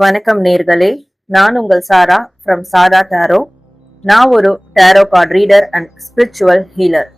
வணக்கம் நேர்களே. நான் உங்கள் சாரா ஃப்ரம் சாரா டேரோ நான் ஒரு tarot card reader and spiritual healer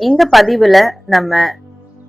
இந்த பதிவில் நம்ம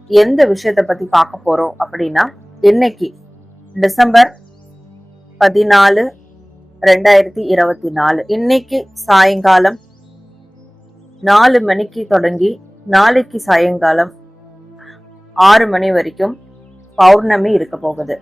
எந்த விஷயத்தை பற்றி பார்க்க போகிறோம் அப்படின்னா இன்னைக்கு டிசம்பர் பதினாலு ரெண்டாயிரத்தி இருபத்தி நாலு. இன்னைக்கு சாயங்காலம் நாலு மணிக்கு தொடங்கி நாளைக்கு சாயங்காலம் ஆறு மணி வரைக்கும் பௌர்ணமி இருக்க போகுது.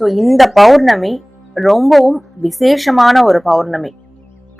ஸோ இந்த பௌர்ணமி ரொம்பவும் விசேஷமான ஒரு பௌர்ணமி.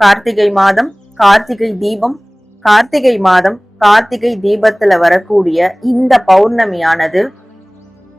கார்த்திகை மாதம் கார்த்திகை தீபம் கார்த்திகை மாதம் கார்த்திகை தீபத்துல வரக்கூடிய இந்த பௌர்ணமியானது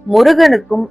முருகனுக்கும்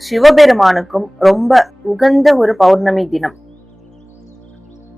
சிவபெருமானுக்கும் ரொம்ப உகந்த ஒரு பௌர்ணமி தினம்.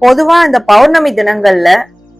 பொதுவா இந்த பௌர்ணமி தினங்கள்ல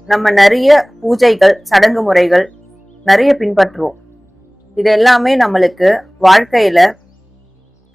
நம்ம நிறைய பூஜைகள் சடங்கு முறைகள் நிறைய பின்பற்றுவோம். இது எல்லாமே நம்மளுக்கு வாழ்க்கையில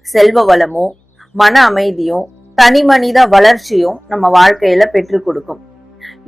செல்வ வளமும் மன அமைதியும் தனி மனித வளர்ச்சியும் நம்ம வாழ்க்கையில பெற்று கொடுக்கும்.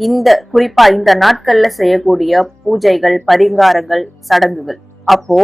இந்த குறிப்பா இந்த நாட்கள்ல செய்யக்கூடிய பூஜைகள் பரிகாரங்கள் சடங்குகள். அப்போ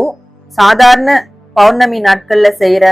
சாதாரண பௌர்ணமி நாட்கள்ல செய்யற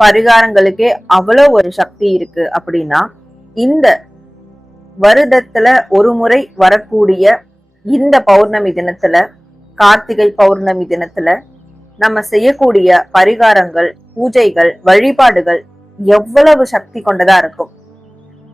பரிகாரங்களுக்கே அவ்வளோ ஒரு சக்தி இருக்கு அப்படின்னா இந்த வருடத்துல ஒரு முறை வரக்கூடிய இந்த பௌர்ணமி தினத்துல கார்த்திகை பௌர்ணமி தினத்துல நம்ம செய்யக்கூடிய பரிகாரங்கள் பூஜைகள் வழிபாடுகள் எவ்வளவு சக்தி கொண்டதா இருக்கும்.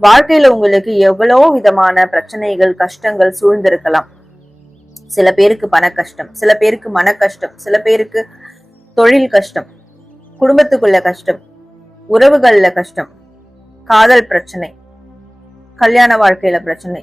வாழ்க்கையில உங்களுக்கு எவ்வளவு விதமான பிரச்சனைகள் கஷ்டங்கள் சூழ்ந்திருக்கலாம். சில பேருக்கு பண கஷ்டம் சில பேருக்கு மன கஷ்டம் சில பேருக்கு தொழில் கஷ்டம் குடும்பத்துக்குள்ள கஷ்டம் உறவுகள்ல கஷ்டம் காதல் பிரச்சனை கல்யாண வாழ்க்கையில பிரச்சனை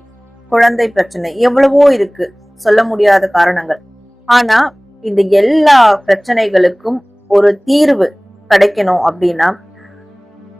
குழந்தை பிரச்சனை எவ்வளவோ இருக்கு. சொல்ல முடியாத காரணங்கள். ஆனா இந்த எல்லா பிரச்சனைகளுக்கும் ஒரு தீர்வு கிடைக்கணும் அப்படின்னா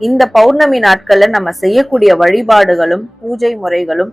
இந்த பௌர்ணமி நாட்கள்ல நம்ம செய்யக்கூடிய வழிபாடுகளும் பூஜை முறைகளும்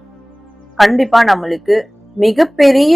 கண்டிப்பா நம்மளுக்கு மிகப்பெரிய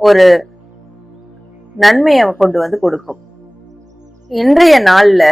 ஒரு நன்மையை கொண்டு வந்து கொடுக்கும். இன்றைய நாள்ல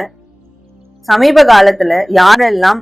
சமீப காலத்துல யாரெல்லாம்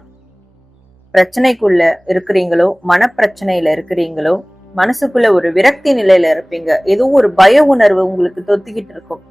பிரச்சனைக்குள்ள இருக்கிறீங்களோ மனப்பிரச்சனையில இருக்கிறீங்களோ மனசுக்குள்ள ஒரு விரக்தி நிலையில இருப்பீங்க. ஏதோ ஒரு பய உணர்வு உங்களுக்கு தொத்திக்கிட்டு இருக்கும்.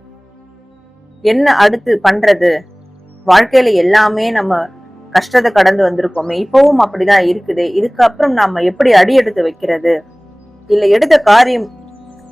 என்ன அடுத்து பண்றது? வாழ்க்கையில எல்லாமே நம்ம கஷ்டத்தை கடந்து வந்திருக்கோமே. இப்பவும் அப்படிதான் இருக்குது. இதுக்கப்புறம் நாம எப்படி அடி எடுத்து வைக்கிறது? இல்ல எடுத்த காரியம்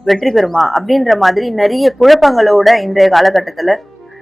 வெற்றி பெறுமா? அப்படின்ற மாதிரி நிறைய குழப்பங்களோட இன்றைய காலகட்டத்துல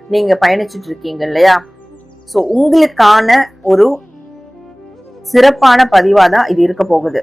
நீங்க பயணிச்சுட்டு இருக்கீங்க இல்லையா? சோ உங்களுக்கான ஒரு சிறப்பான பதிவாதான் இது இருக்க போகுது.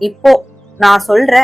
இப்போ நான் சொல்ற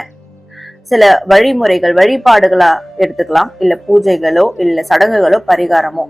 சில வழிமுறைகள் வழிபாடுகளா எடுத்துக்கலாம். இல்ல பூஜைகளோ இல்ல சடங்குகளோ பரிகாரமோ.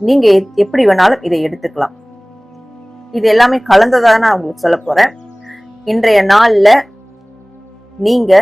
நீங்க எப்படி வேணாலும் இதை எடுத்துக்கலாம். இது எல்லாமே கலந்ததா நான் உங்களுக்கு சொல்ல போறேன். இன்றைய நாள்ல நீங்க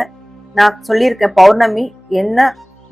நான் சொல்லியிருக்க பௌர்ணமி என்ன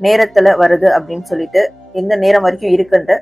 நேரத்துல வருது அப்படின்னு சொல்லிட்டு எந்த நேரம் வரைக்கும் இருக்குன்ற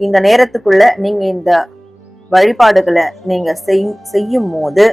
இந்த நேரத்துக்குள்ள நீங்க இந்த வழிபாடுகளை நீங்க செய்- செய்யும் போது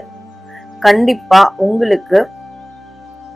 கண்டிப்பா உங்களுக்கு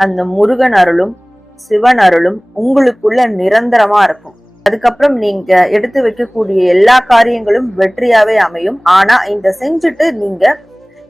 அந்த முருகன் அருளும் சிவன் அருளும் உங்களுக்குள்ள நிரந்தரமா இருக்கும். அதுக்கப்புறம் நீங்க எடுத்து வைக்கக்கூடிய எல்லா காரியங்களும் வெற்றியாவே அமையும். ஆனா இந்த செஞ்சுட்டு நீங்க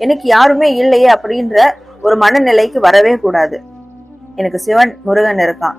எனக்கு யாருமே இல்லையே அப்படின்ற ஒரு மனநிலைக்கு வரவே கூடாது. எனக்கு சிவன் முருகன் இருக்கான்.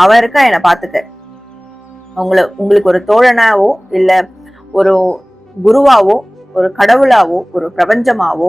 அவன் இருக்கான் என்னை பாத்துக்க உங்களை உங்களுக்கு ஒரு தோழனாவோ இல்ல ஒரு குருவாவோ ஒரு கடவுளாவோ ஒரு பிரபஞ்சமாவோ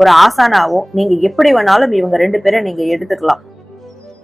ஒரு ஆசானாவோ நீங்க எப்படி வேணாலும் இவங்க ரெண்டு பேரை நீங்க எடுத்துக்கலாம்.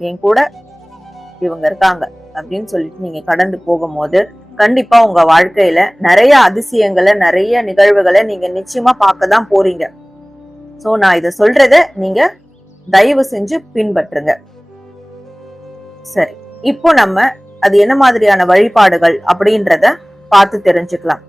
என் கூட இவங்க இருக்காங்க அப்படின்னு சொல்லிட்டு நீங்க கடந்து போகும்போது கண்டிப்பா உங்க வாழ்க்கையில நிறைய அதிசயங்களை நிறைய நிகழ்வுகளை நீங்க நிச்சயமா பார்க்க தான் போறீங்க. சோ நான் இதை சொல்றத நீங்க தயவு செஞ்சு பின்பற்றுங்க. சரி இப்போ நம்ம அது என்ன மாதிரியான வழிபாடுகள் அப்படின்றத பார்த்து தெரிஞ்சுக்கலாம்.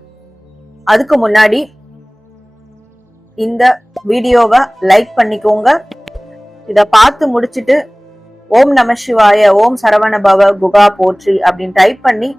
அதுக்கு முன்னாடி இந்த வீடியோவை லைக் பண்ணிக்கோங்க. இத பார்த்து முடிச்சிட்டு ஓம் நம சிவாய ஓம் சரவண பவ குகா போற்றி அப்படின்னு டைப் பண்ணி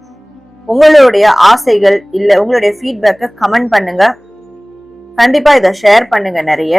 உங்களுடைய ஆசைகள் இல்ல உங்களுடைய ஃபீட்பேக்கை கமெண்ட் பண்ணுங்க. கண்டிப்பா இதை ஷேர் பண்ணுங்க நிறைய.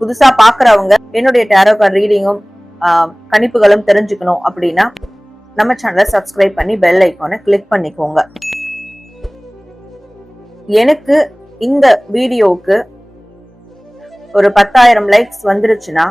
புதுசா பாக்குறவங்க என்னுடைய டேரோ கார்டு ரீடிங்கும் கணிப்புகளும் தெரிஞ்சுக்கணும் அப்படின்னா நம்ம சேனலை சப்ஸ்கிரைப் பண்ணி பெல் ஐக்கானை கிளிக் பண்ணிக்கோங்க. எனக்கு இந்த வீடியோவுக்கு ஒரு பத்தாயிரம் லைக்ஸ் வந்துருச்சுன்னா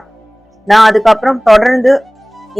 நான் அதுக்கப்புறம் தொடர்ந்து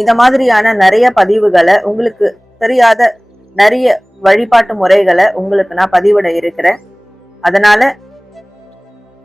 இந்த மாதிரியான நிறைய பதிவுகளை உங்களுக்கு தெரியாத நிறைய வழிபாட்டு முறைகளை உங்களுக்கு நான் பதிவிட இருக்கிறேன். அதனால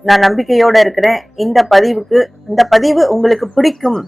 நான் நம்பிக்கையோட இருக்கிறேன். இந்த பதிவுக்கு இந்த பதிவு உங்களுக்கு பிடிக்கும்.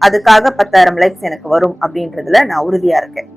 அதுக்காக பத்தாயிரம் லைக்ஸ் எனக்கு வரும் அப்படின்றதுல நான் உறுதியா இருக்கேன்.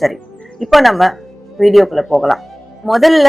சரி இப்போ நம்ம வீடியோக்குள்ள போகலாம். முதல்ல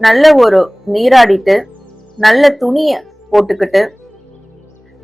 நல்ல ஒரு நீராடிட்டு நல்ல துணிய போட்டுக்கிட்டு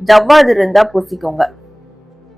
ஜவ்வாது இருந்தா பூசிக்கோங்க.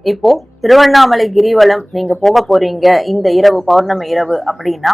இப்போ திருவண்ணாமலை கிரிவலம் நீங்க போக போறீங்க இந்த இரவு பௌர்ணமி இரவு அப்படின்னா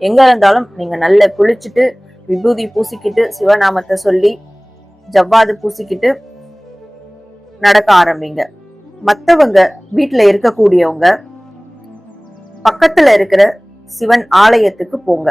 எங்க இருந்தாலும் நீங்க நல்ல குளிச்சுட்டு விபூதி பூசிக்கிட்டு சிவநாமத்தை சொல்லி ஜவ்வாது பூசிக்கிட்டு நடக்க ஆரம்பிங்க. மற்றவங்க வீட்டுல இருக்கக்கூடியவங்க பக்கத்துல இருக்கிற சிவன் ஆலயத்துக்கு போங்க.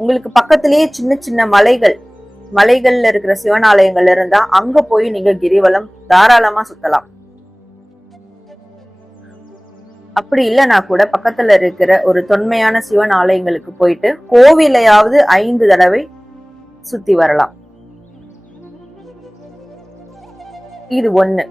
உங்களுக்கு பக்கத்திலேயே சின்ன சின்ன மலைகள் மலைகள்ல இருக்கிற சிவனாலயங்கள் இருந்தா அங்க போய் நீங்க கிரிவலம் தாராளமா சுத்தலாம். அப்படி இல்லைன்னா கூட பக்கத்துல இருக்கிற ஒரு தொன்மையான சிவன் ஆலயங்களுக்கு போயிட்டு கோவிலையாவது ஐந்து தடவை சுத்தி வரலாம். இது ஒண்ணு.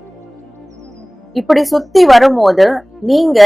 இப்படி சுத்தி வரும்போது நீங்க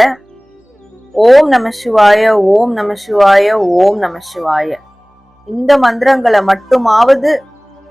ஓம் நம சிவாய ஓம் நம சிவாய ஓம் நம சிவாய. இந்த மந்திரங்களை மட்டுமாவது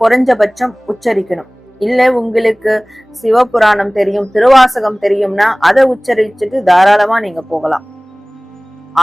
குறைஞ்சபட்சம் உச்சரிக்கணும். இல்ல உங்களுக்கு சிவபுராணம் தெரியும் திருவாசகம் தெரியும்னா அதை உச்சரிச்சுட்டு தாராளமா நீங்க போகலாம்.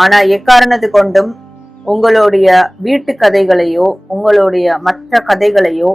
ஆனா எக்காரணத்து கொண்டும் உங்களுடைய வீட்டு கதைகளையோ உங்களுடைய மற்ற கதைகளையோ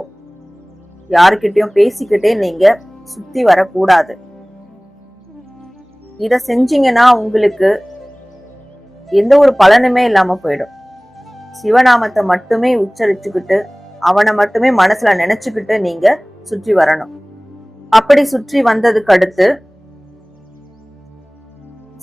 யாருக்கிட்டையும் பேசிக்கிட்டே நீங்க சுத்தி வரக்கூடாது. இத செஞ்சீங்கன்னா உங்களுக்கு எந்த ஒரு பலனுமே இல்லாம போயிடும். சிவநாமத்தை மட்டுமே உச்சரிச்சுக்கிட்டு அவனை மட்டுமே மனசுல நினைச்சுக்கிட்டு நீங்க சுற்றி வரணும். அப்படி சுற்றி வந்ததுக்கு அடுத்து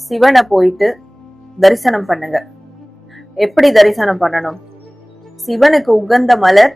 சிவனை போயிட்டு தரிசனம் பண்ணுங்க. எப்படி தரிசனம் பண்ணணும்? சிவனுக்கு உகந்த மலர்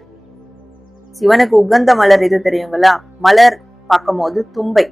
சிவனுக்கு உகந்த மலர் இது தெரியுங்களா? மலர் பார்க்கும் போது தும்பை.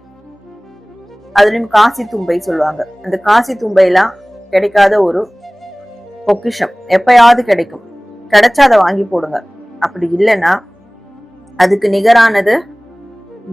அதுலயும் காசி தும்பை சொல்லுவாங்க. அந்த காசி தும்பை எல்லாம் கிடைக்காத ஒரு பொக்கிஷம். எப்பயாவது கிடைக்கும். கிடைச்சா அதை வாங்கி போடுங்க. அப்படி இல்லைன்னா அதுக்கு நிகரானது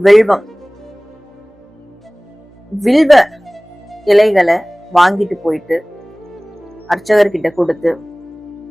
வில்வம். வில்வ இலைகளை வாங்கிட்டு போயிட்டு அர்ச்சகர்கிட்ட கொடுத்து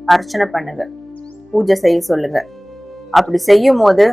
அர்ச்சனை பண்ணுங்க. பூஜை செய்ய சொல்லுங்க. அப்படி செய்யும் போது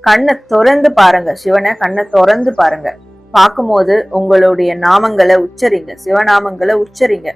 கண்ணை திறந்து பாருங்க. சிவனை கண்ணை திறந்து பாருங்க. பார்க்கும்போது உங்களுடைய நாமங்களை உச்சரிங்க. சிவநாமங்களை உச்சரிங்க.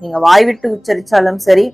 நீங்க வாய் விட்டு உச்சரிச்சாலும் சரி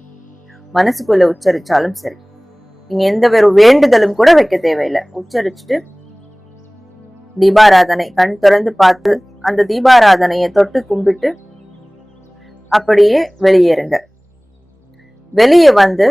மனசுக்குள்ள உச்சரிச்சாலும் சரி. நீங்க எந்த ஒரு வேண்டுதலும் கூட வைக்க தேவையில்லை. உச்சரிச்சுட்டு தீபாராதனை கண் திறந்து பார்த்து அந்த தீபாராதனையை தொட்டு கும்பிட்டு அப்படியே வெளியேறுங்க. வெளியே வந்து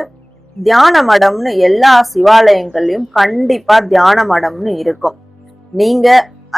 தியான மடம்னு எல்லா சிவாலயங்கள்லயும் கண்டிப்பா தியான மடம்னு இருக்கும். நீங்க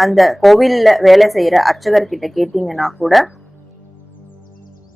அந்த கோவில்ல வேலை செய்யற அர்ச்சகர்கிட்ட கேட்டீங்கன்னா கூட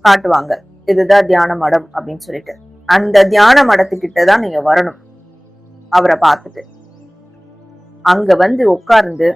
காட்டுவாங்க. இதுதான் தியான மடம் அப்படின்னு சொல்லிட்டு. அந்த தியான மடத்துக்கிட்ட தான் நீங்க வரணும். அவரை பார்த்துட்டு. அங்க வந்து உட்கார்ந்து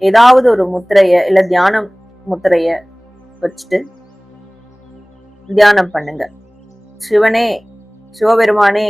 ஏதாவது ஒரு முத்திரைய இல்ல தியான முத்திரைய வச்சுட்டு தியானம் பண்ணுங்க. சிவனே சிவபெருமானே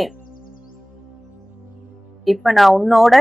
இப்ப நான் உன்னோட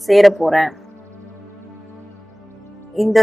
சேர போறேன். இந்த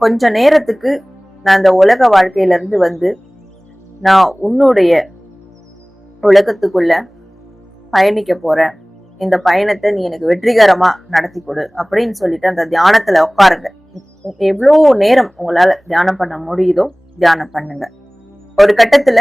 கொஞ்ச நேரத்துக்கு நான் இந்த உலக வாழ்க்கையில இருந்து வந்து நான் உன்னுடைய உலகத்துக்குள்ள பயணிக்க போறேன். இந்த பயணத்தை நீ எனக்கு வெற்றிகரமா நடத்தி கொடு அப்படின்னு சொல்லிட்டு அந்த தியானத்துல உட்காருங்க. எவ்வளோ நேரம் உங்களால தியானம் பண்ண முடியுதோ தியானம் பண்ணுங்க. ஒரு கட்டத்துல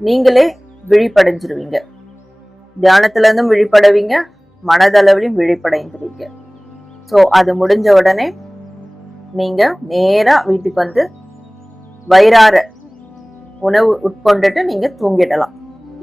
நீங்களே விழிப்படைஞ்சிருவீங்க. தியானத்துல இருந்தும் விழிப்படைவீங்க மனதளவிலையும் விழிப்படைந்துருவீங்க. ஸோ அது முடிஞ்ச உடனே நீங்க நேரா வீட்டுக்கு வந்து வயிறார உணவு உட்கொண்டுட்டு நீங்க தூங்கிடலாம்.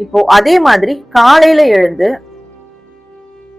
இப்போ அதே மாதிரி காலையில எழுந்து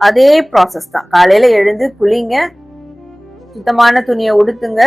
அதே ப்ராசஸ் தான். காலையில எழுந்து குளிங்க சுத்தமான துணியை உடுத்துங்க.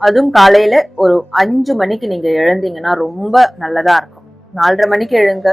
அதுவும் காலையில ஒரு அஞ்சு மணிக்கு நீங்க எழுந்தீங்கன்னா ரொம்ப நல்லதா இருக்கும். நாலரை மணிக்கு எழுங்க.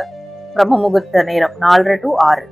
பிரம்ம முகூர்த்த நேரம் நாலரை டு ஆறு.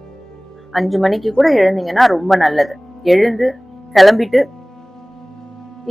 அஞ்சு மணிக்கு கூட எழுந்தீங்கன்னா ரொம்ப நல்லது. எழுந்து கிளம்பிட்டு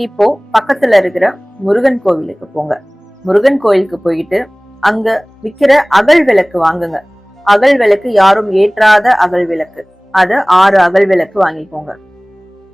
இப்போ பக்கத்துல இருக்கிற முருகன் கோவிலுக்கு போங்க. முருகன் கோயிலுக்கு போயிட்டு அங்க விக்கிற அகல் விளக்கு வாங்குங்க. அகல் விளக்கு யாரும் ஏற்றாத அகல் விளக்கு. அத ஆறு அகல் விளக்கு வாங்கிக்கோங்க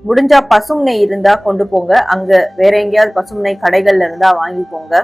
முடிஞ்சா பசும் நெய் இருந்தா கொண்டு போங்க. அங்க வேற எங்கேயாவது பசும் நெய் கடைகள்ல இருந்தா வாங்கிக்கோங்க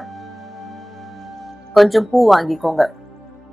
கொஞ்சம் பூ வாங்கிக்கோங்க.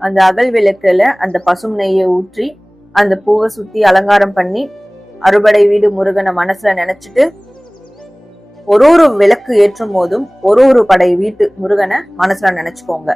அந்த அகல் விளக்குல அந்த பசும் நெய்யை ஊற்றி அந்த பூவை சுத்தி அலங்காரம் பண்ணி அறுபடை வீடு முருகனை மனசுல நினைச்சிட்டு ஒரு ஒரு விளக்கு ஏற்றும் போதும் ஒரு ஒரு படை வீட்டு முருகனை மனசுல நினைச்சுக்கோங்க.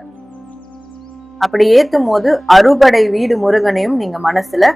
அப்படி ஏத்தும் போது அறுபடை வீடு முருகனையும் நீங்க மனசுல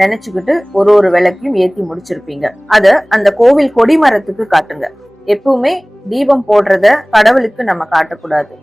நினைச்சுக்கிட்டு ஒரு ஒரு விளக்கையும் ஏத்தி முடிச்சிருப்பீங்க. அத அந்த கோவில் கொடிமரத்துக்கு காட்டுங்க. எப்பவுமே தீபம் போடுறத கடவுளுக்கு நம்ம காட்டக்கூடாது.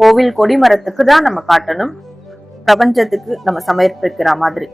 கோவில் கொடிமரத்துக்கு தான் நம்ம காட்டணும். பிரபஞ்சத்துக்கு நம்ம சமர்ப்பிக்கிற மாதிரி.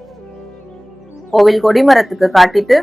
கோவில் கொடிமரத்துக்கு காட்டிட்டு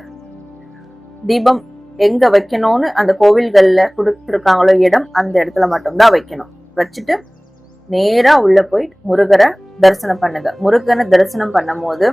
தீபம் எங்க வைக்கணும்னு அந்த கோவில்கள்ல கொடுத்துருக்காங்களோ இடம் அந்த இடத்துல மட்டும்தான் வைக்கணும். வச்சுட்டு நேரா உள்ள போய் முருகரை தரிசனம் பண்ணுங்க. முருகனை தரிசனம் பண்ணும் போது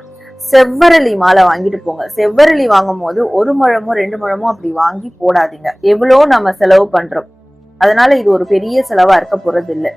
செவ்வரளி மாலை வாங்கிட்டு போங்க. செவ்வரளி வாங்கும் போது ஒரு முழமோ ரெண்டு முழமோ அப்படி வாங்கி போடாதீங்க. எவ்வளோ நம்ம செலவு பண்றோம். அதனால இது ஒரு பெரிய செலவா இருக்க போறது இல்லை.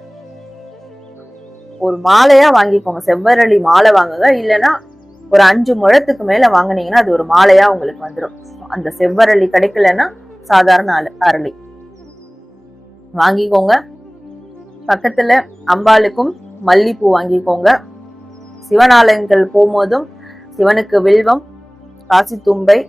ஒரு மாலையா வாங்கிக்கோங்க. செவ்வரளி மாலை வாங்குங்க. இல்லைன்னா ஒரு அஞ்சு முழத்துக்கு மேல வாங்குனீங்கன்னா அது ஒரு மாலையா உங்களுக்கு வந்துடும் அந்த செவ்வரளி கிடைக்கலன்னா சாதாரண அரளி. வாங்கிக்கோங்க. பக்கத்துல அம்பாளுக்கும் மல்லிப்பூ வாங்கிக்கோங்க. சிவனாலயங்கள் போகும்போதும் சிவனுக்கு வில்வம் காசி தும்பை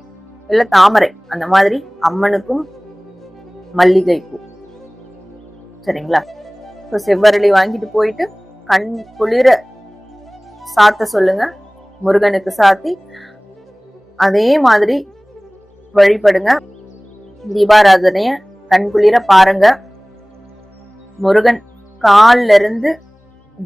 இல்ல தாமரை அந்த மாதிரி அம்மனுக்கும் மல்லிகை பூ. சரிங்களா? இப்போ செவ்வரளி வாங்கிட்டு போயிட்டு கண் குளிர சாத்த சொல்லுங்க. முருகனுக்கு சாத்தி அதே மாதிரி வழிபடுங்க. தீபாராதனைய கண்குளிர பாருங்க. முருகன் கால்ல இருந்து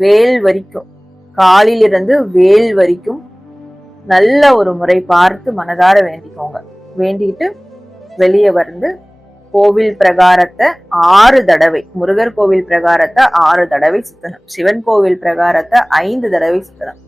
வேல் வரைக்கும். காலிலிருந்து வேல் வரைக்கும். நல்ல ஒரு முறை பார்த்து மனதார வேண்டிக்கோங்க. வேண்டிக்கிட்டு வெளியே வந்து கோவில் பிரகாரத்தை ஆறு தடவை முருகர் கோவில் பிரகாரத்தை ஆறு தடவை சுத்தணும். சிவன் கோவில் பிரகாரத்தை ஐந்து தடவை சுத்தணும்.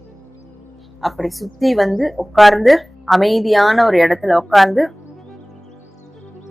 அப்படி சுத்தி வந்து உட்கார்ந்து அமைதியான ஒரு இடத்துல உட்கார்ந்து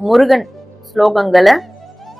முருகன் ஸ்லோகங்களை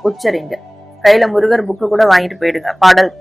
உச்சரிங்க. கையில முருகர் புக்கு கூட வாங்கிட்டு போயிடுங்க பாடல்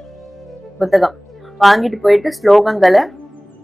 புத்தகம். வாங்கிட்டு போயிட்டு ஸ்லோகங்களை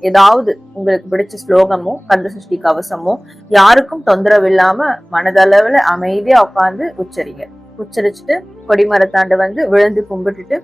ஏதாவது உங்களுக்கு பிடிச்ச ஸ்லோகமோ கந்த சஷ்டி கவசமோ யாருக்கும் தொந்தரவு இல்லாம மனதளவுல அமைதியா உட்காந்து உச்சரிங்க. உச்சரிச்சுட்டு கொடிமரத்தாண்டு வந்து விழுந்து கும்பிட்டுட்டு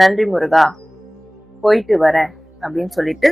நன்றி முருகா போயிட்டு வரேன். அப்படின்னு சொல்லிட்டு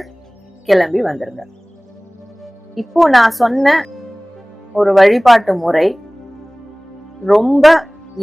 கிளம்பி வந்துருங்க. இப்போ நான் சொன்ன ஒரு வழிபாட்டு முறை ரொம்ப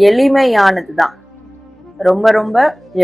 எளிமையானதுதான். ரொம்ப ரொம்ப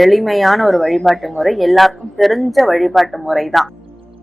எளிமையான ஒரு வழிபாட்டு முறை. எல்லாருக்கும் தெரிஞ்ச வழிபாட்டு முறை தான்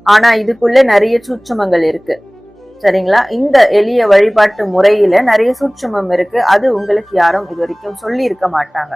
ஆனா இதுக்குள்ள நிறைய சூட்சமங்கள் இருக்கு. சரிங்களா? இந்த எளிய வழிபாட்டு முறையில நிறைய சூட்சமம் இருக்கு. அது உங்களுக்கு யாரும் இது வரைக்கும் சொல்லி இருக்க மாட்டாங்க.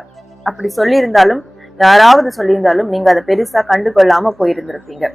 அப்படி சொல்லியிருந்தாலும் யாராவது சொல்லியிருந்தாலும் நீங்க அதை பெருசா கண்டு கொள்ளாம போயிருந்திருப்பீங்க.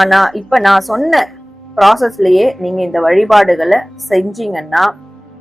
ஆனா இப்ப நான் சொன்ன ப்ராசஸ்லயே நீங்க இந்த வழிபாடுகளை செஞ்சீங்கன்னா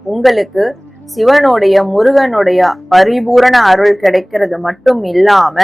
உங்களுக்கு சிவனுடைய முருகனுடைய பரிபூரண அருள் கிடைக்கிறது மட்டும் இல்லாம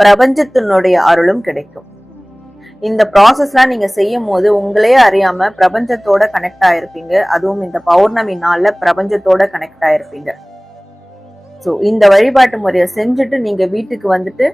பிரபஞ்சத்தினுடைய அருளும் கிடைக்கும். இந்த ப்ராசஸ்லாம் நீங்க செய்யும் போது உங்களே அறியாம பிரபஞ்சத்தோட கனெக்ட் ஆயிருப்பீங்க. அதுவும் இந்த பௌர்ணமி நாள்ல பிரபஞ்சத்தோட கனெக்ட் ஆயிருப்பீங்க. ஸோ இந்த வழிபாட்டு முறையை செஞ்சுட்டு நீங்க வீட்டுக்கு வந்துட்டு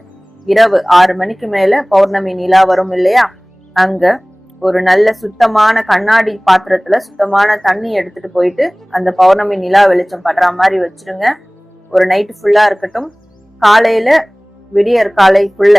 இரவு ஆறு மணிக்கு மேல பௌர்ணமி நிலா வரும் இல்லையா? அங்க ஒரு நல்ல சுத்தமான கண்ணாடி பாத்திரத்துல சுத்தமான தண்ணி எடுத்துட்டு போயிட்டு அந்த பௌர்ணமி நிலா வெளிச்சம் படுற மாதிரி வச்சிருங்க. ஒரு நைட்டு ஃபுல்லா இருக்கட்டும். காலையில விடியற் காலைக்குள்ள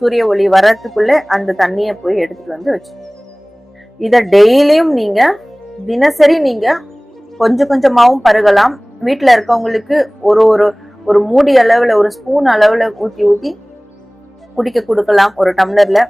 சூரிய ஒளி வர்றதுக்குள்ள அந்த தண்ணியை போய் எடுத்துட்டு வந்து வச்சு இதை டெய்லியும் நீங்க தினசரி நீங்க கொஞ்சம் கொஞ்சமாவும் பருகலாம். வீட்டில் இருக்கவங்களுக்கு ஒரு ஒரு ஒரு மூடி அளவில் ஒரு ஸ்பூன் அளவில் ஊற்றி ஊற்றி குடிக்க கொடுக்கலாம். ஒரு டம்ளரில்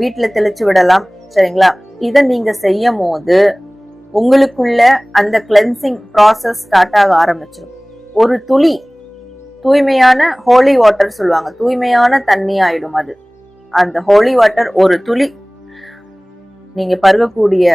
வீட்டில் தெளிச்சு விடலாம். சரிங்களா? இதை நீங்கள் செய்யும் போது உங்களுக்குள்ள அந்த கிளென்சிங் ப்ராசஸ் ஸ்டார்ட் ஆக ஆரம்பிச்சிடும் ஒரு துளி தூய்மையான ஹோலி வாட்டர் சொல்லுவாங்க. தூய்மையான தண்ணி ஆயிடும் அது. அந்த ஹோலி வாட்டர் ஒரு துளி. நீங்க பருகக்கூடிய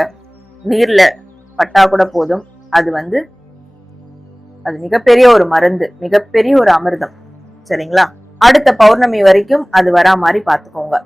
நீர்ல பட்டா கூட போதும். அது வந்து அது மிகப்பெரிய ஒரு மருந்து மிகப்பெரிய ஒரு அமிர்தம். சரிங்களா? அடுத்த பௌர்ணமி வரைக்கும் அது வரா மாதிரி பார்த்துக்கோங்க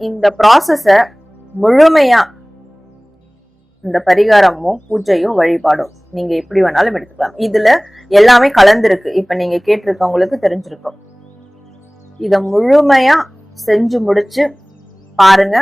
இந்த ப்ராசஸ முழுமையா இந்த பரிகாரமும் பூஜையும் வழிபாடும் நீங்க எப்படி வேணாலும் எடுத்துக்கலாம். இதுல எல்லாமே கலந்துருக்கு. இப்ப நீங்க கேட்டிருக்கவங்களுக்கு தெரிஞ்சிருக்கும். இத முழுமையா செஞ்சு முடிச்சு பாருங்க.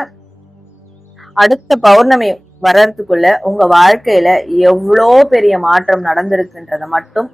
அடுத்த பௌர்ணமி வர்றதுக்குள்ள உங்க வாழ்க்கையில எவ்வளோ பெரிய மாற்றம் நடந்திருக்குன்றத மட்டும்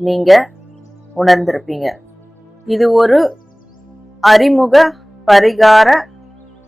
நீங்க உணர்ந்திருப்பீங்க. இது ஒரு அறிமுக பரிகார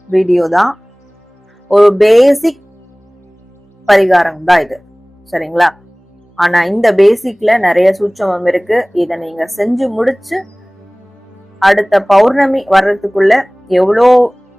வீடியோ தான். ஒரு பேசிக் பரிகாரம் தான் இது. சரிங்களா? ஆனா இந்த பேசிக்ல நிறைய சூட்சமம் இருக்கு. இதை நீங்க செஞ்சு முடிச்சு அடுத்த பௌர்ணமி வர்றதுக்குள்ள எவ்வளோ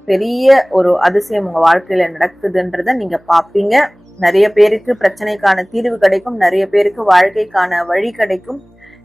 பெரிய ஒரு அதிசயம் உங்க வாழ்க்கையில நடக்குதுன்றத நீங்க பாப்பீங்க. நிறைய பேருக்கு பிரச்சனைக்கான தீர்வு கிடைக்கும். நிறைய பேருக்கு வாழ்க்கைக்கான வழி கிடைக்கும்.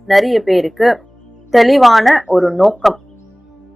நிறைய பேருக்கு தெளிவான ஒரு நோக்கம்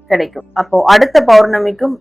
கிடைக்கும். அப்போ அடுத்த பௌர்ணமிக்கும்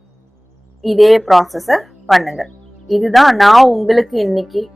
இதே ப்ராசஸ பண்ணுங்க. இதுதான் நான் உங்களுக்கு இன்னைக்கு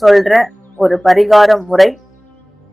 சொல்ற ஒரு பரிகார முறை.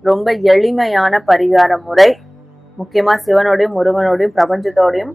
ரொம்ப எளிமையான பரிகார முறை. முக்கியமா சிவனோடையும் முருகனோடையும் பிரபஞ்சத்தோடையும்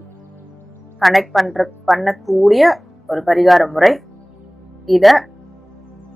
கனெக்ட் பண்ற பண்ணக்கூடிய ஒரு பரிகார முறை. இத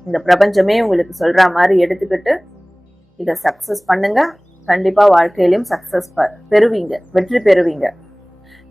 இந்த பிரபஞ்சமே உங்களுக்கு சொல்ற மாதிரி எடுத்துக்கிட்டு இத சக்சஸ் பண்ணுங்க. கண்டிப்பா வாழ்க்கையிலும் சக்சஸ் பெறுவீங்க. வெற்றி பெறுவீங்க.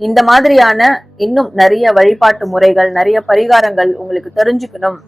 இந்த மாதிரியான இன்னும் நிறைய வழிபாட்டு முறைகள் நிறைய பரிகாரங்கள் உங்களுக்கு தெரிஞ்சுக்கணும்.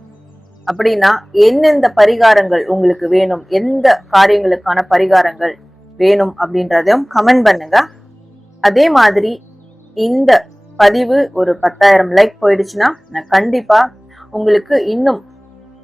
அப்படின்னா எந்தெந்த பரிகாரங்கள் உங்களுக்கு வேணும்? எந்த காரியங்களுக்கான பரிகாரங்கள் வேணும் அப்படின்றதையும் கமெண்ட் பண்ணுங்க. அதே மாதிரி இந்த பதிவு ஒரு பத்தாயிரம் லைக் போயிடுச்சுன்னா நான் கண்டிப்பா உங்களுக்கு இன்னும்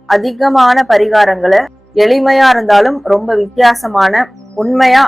அதிகமான பரிகாரங்களை எளிமையா இருந்தாலும் ரொம்ப வித்தியாசமான உண்மையா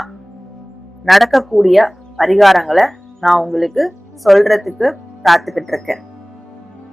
நடக்கக்கூடிய பரிகாரங்களை நான் உங்களுக்கு சொல்றதுக்கு காத்துக்கிட்டு இருக்கேன்.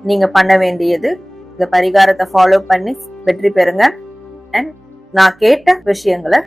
நீங்க பண்ண வேண்டியது இந்த பரிகாரத்தை ஃபாலோ பண்ணி வெற்றி பெறுங்க. அண்ட் நான் கேட்ட விஷயங்களை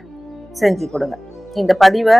செஞ்சு கொடுங்க. இந்த பதிவை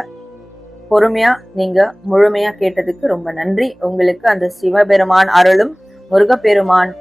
பொறுமையா நீங்க முழுமையா கேட்டதுக்கு ரொம்ப நன்றி. உங்களுக்கு அந்த சிவபெருமான் அருளும் முருகப்பெருமான்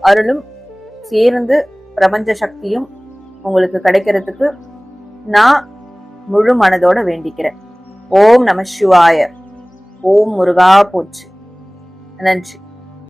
அருளும் சேர்ந்து பிரபஞ்ச சக்தியும் உங்களுக்கு கிடைக்கிறதுக்கு நான் முழு மனதோட வேண்டிக்கிறேன். ஓம் நம சிவாய. ஓம் முருகா போச்சு. நன்றி.